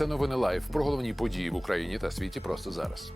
Це новини лайв про головні події в Україні та світі просто зараз.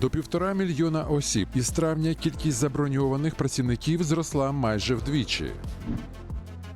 До півтора мільйона осіб із травня кількість заброньованих працівників зросла майже вдвічі.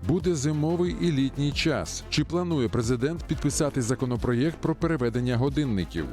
Буде зимовий і літній час. Чи планує президент підписати законопроєкт про переведення годинників?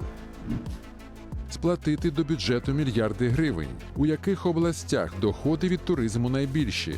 Сплатити до бюджету мільярди гривень. У яких областях доходи від туризму найбільші?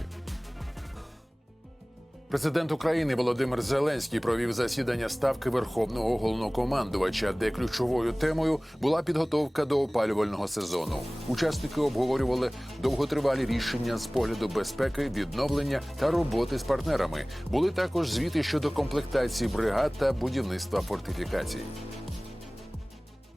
Президент України Володимир Зеленський провів засідання ставки Верховного головнокомандувача, де ключовою темою була підготовка до опалювального сезону. Учасники обговорювали довготривалі рішення з погляду безпеки, відновлення та роботи з партнерами. Були також звіти щодо комплектації бригад та будівництва фортифікацій.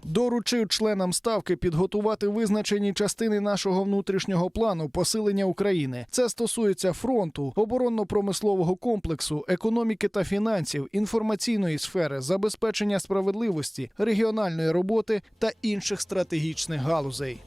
Доручив членам ставки підготувати визначені частини нашого внутрішнього плану посилення України. Це стосується фронту, оборонно-промислового комплексу, економіки та фінансів, інформаційної сфери, забезпечення справедливості, регіональної роботи та інших стратегічних галузей.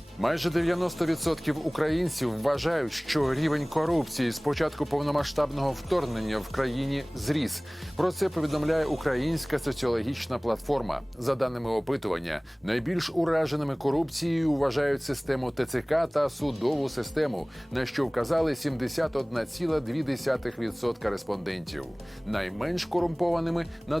Майже 90% українців вважають, що рівень корупції з початку повномасштабного вторгнення в країні зріс. Про це повідомляє українська соціологічна платформа. За даними опитування, найбільш ураженими корупцією вважають систему ТЦК та судову систему, на що вказали 71,2% респондентів. Найменш корумпованими, на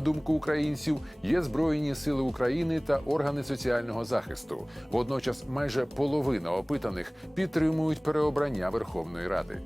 думку українців, є Збройні сили України та органи соціального захисту. Водночас, майже половина опитаних підтримують переобрання Верховної Ради.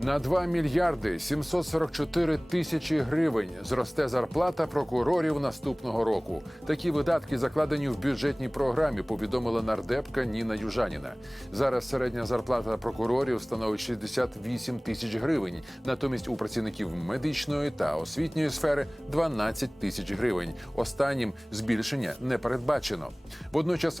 На 2 мільярди 744 тисячі гривень зросте зарплата прокурорів наступного року. Такі видатки закладені в бюджетній програмі. Повідомила нардепка Ніна Южаніна. Зараз середня зарплата прокурорів становить 68 тисяч гривень. Натомість у працівників медичної та освітньої сфери 12 тисяч гривень. Останнім збільшення не передбачено. Водночас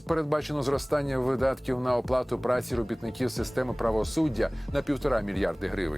передбачено зростання видатків на оплату праці робітників системи правосуддя на півтора мільярди гривень.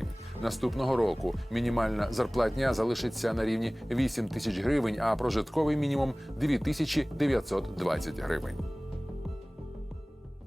Наступного року мінімальна зарплатня залишиться на рівні 8 тисяч гривень, а прожитковий мінімум 2920 гривень.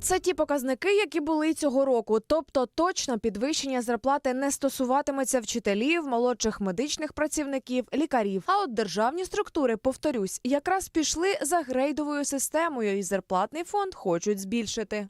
Це ті показники, які були цього року. Тобто, точно підвищення зарплати не стосуватиметься вчителів, молодших медичних працівників, лікарів. А от державні структури, повторюсь, якраз пішли за грейдовою системою, і зарплатний фонд хочуть збільшити.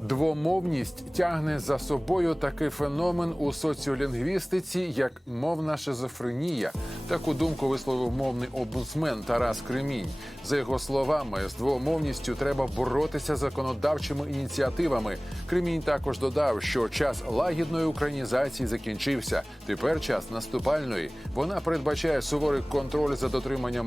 Двомовність тягне за собою такий феномен у соціолінгвістиці, як мовна шизофренія. Таку думку висловив мовний омбудсмен Тарас Кремінь. За його словами, з двомовністю треба боротися законодавчими ініціативами. Кремінь також додав, що час лагідної українізації закінчився. Тепер час наступальної. Вона передбачає суворий контроль за дотриманням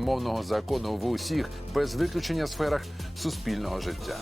мовного закону в усіх без виключення сферах суспільного життя.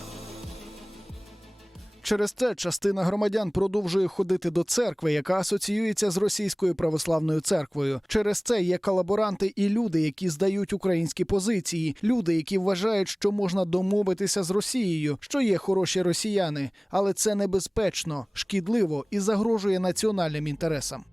Через це частина громадян продовжує ходити до церкви, яка асоціюється з російською православною церквою. Через це є колаборанти і люди, які здають українські позиції, люди, які вважають, що можна домовитися з Росією, що є хороші росіяни, але це небезпечно, шкідливо і загрожує національним інтересам.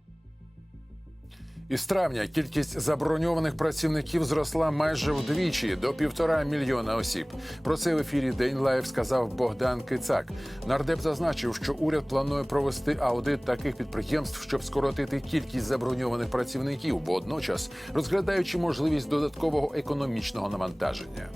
Із травня кількість заброньованих працівників зросла майже вдвічі до півтора мільйона осіб. Про це в ефірі День Лайв сказав Богдан Кицак. Нардеп зазначив, що уряд планує провести аудит таких підприємств, щоб скоротити кількість заброньованих працівників, водночас розглядаючи можливість додаткового економічного навантаження.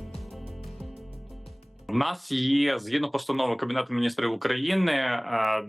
В нас є згідно постанови Кабінету міністрів України е,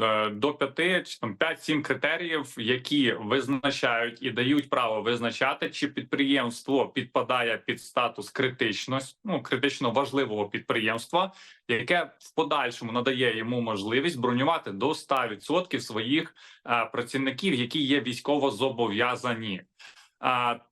е, до п'яти чи там 5-7 критеріїв, які визначають і дають право визначати, чи підприємство підпадає під статус критичності, ну критично важливого підприємства, яке в подальшому надає йому можливість бронювати до 100% своїх е, працівників, які є військово зобов'язані.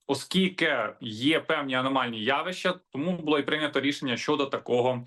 Оскільки є певні аномальні явища, тому було і прийнято рішення щодо такого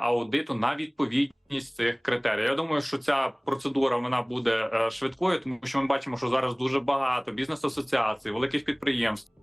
аудиту на відповідність цих критерій. Я думаю, що ця процедура вона буде е, швидкою, тому що ми бачимо, що зараз дуже багато бізнес-асоціацій, великих підприємств.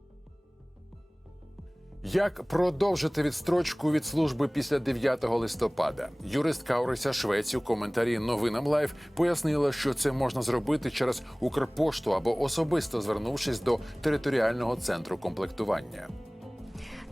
Як продовжити відстрочку від служби після 9 листопада? Юристка Орися Швець у коментарі новинам Лайв пояснила, що це можна зробити через Укрпошту або особисто звернувшись до територіального центру комплектування.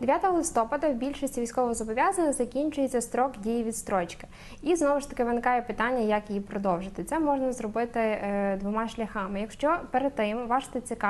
9 листопада в більшості військовозобов'язаних закінчується строк дії відстрочки. І знову ж таки виникає питання, як її продовжити. Це можна зробити е, двома шляхами. Якщо перед тим ваш ТЦК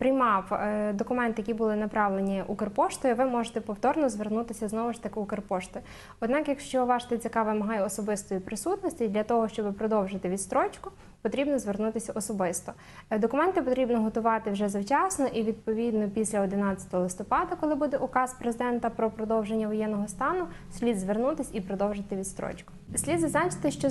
приймав е, документи, які були направлені Укрпоштою, ви можете повторно звернутися знову ж таки Укрпоштою. Однак, якщо ваш ТЦК вимагає особистої присутності для того, щоб продовжити відстрочку, потрібно звернутися особисто. Е, Документи потрібно готувати вже завчасно і відповідно після 11 листопада, коли буде указ президента про продовження воєнного стану, слід звернутися і продовжити відстрочку. Слід зазначити, що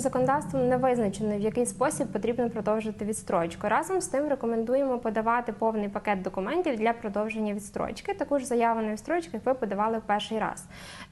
законодавством не визначено, в який спосіб потрібно продовжити відстрочку. Разом з тим рекомендуємо подавати повний пакет документів для продовження відстрочки. Також заяву на відстрочку, як ви подавали в перший раз.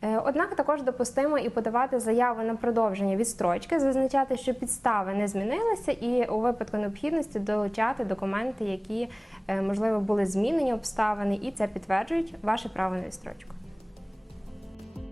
Е, Однак також допустимо і подавати заяву на продовження відстрочки, зазначати, що підстави не змінилися, і у випадку необхідності долучати документи, які е, можливо були змінені обставини, і це підтверджують ваше право на відстрочку.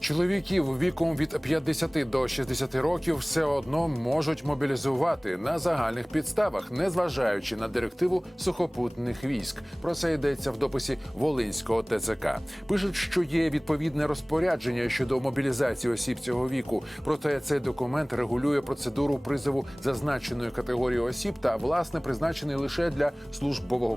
Чоловіків віком від 50 до 60 років все одно можуть мобілізувати на загальних підставах, незважаючи на директиву сухопутних військ. Про це йдеться в дописі Волинського ТЦК. Пишуть, що є відповідне розпорядження щодо мобілізації осіб цього віку. Проте цей документ регулює процедуру призову зазначеної категорії осіб та власне призначений лише для службового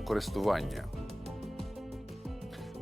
користування.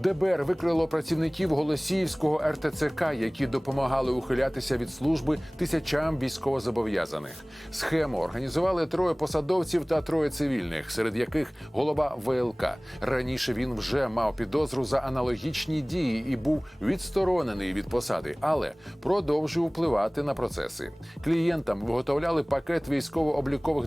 ДБР викрило працівників Голосіївського РТЦК, які допомагали ухилятися від служби тисячам військовозобов'язаних. Схему організували троє посадовців та троє цивільних, серед яких голова ВЛК. Раніше він вже мав підозру за аналогічні дії і був відсторонений від посади, але продовжує впливати на процеси. Клієнтам виготовляли пакет військово-облікових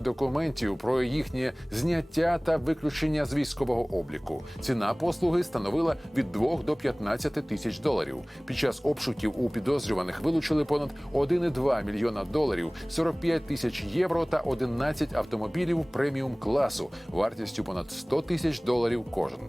документів про їхнє зняття та виключення з військового обліку. Ціна послуги становила від 2 до 15 тисяч доларів. Під час обшуків у підозрюваних вилучили понад 1,2 мільйона доларів, 45 тисяч євро та 11 автомобілів преміум класу вартістю понад 100 тисяч доларів кожен.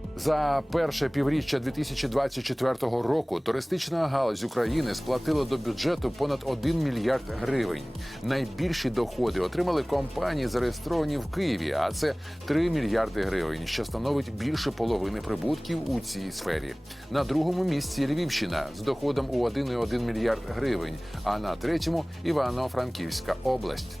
За перше півріччя 2024 року туристична галузь України сплатила до бюджету понад 1 мільярд гривень. Найбільші доходи отримали компанії, зареєстровані в Києві, а це 3 мільярди гривень, що становить більше половини прибутків у цій сфері. На другому місці Львівщина з доходом у 1,1 мільярд гривень. А на третьому Івано-Франківська область.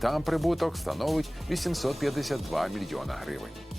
Там прибуток становить 852 мільйона гривень.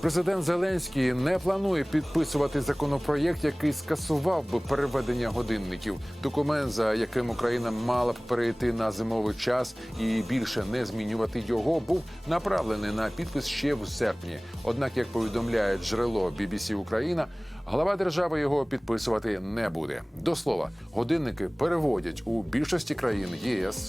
Президент Зеленський не планує підписувати законопроєкт, який скасував би переведення годинників. Документ, за яким Україна мала б перейти на зимовий час і більше не змінювати його, був направлений на підпис ще в серпні. Однак, як повідомляє джерело BBC Україна, глава держави його підписувати не буде. До слова, годинники переводять у більшості країн ЄС,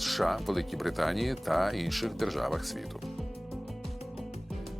США, Великій Британії та інших державах світу.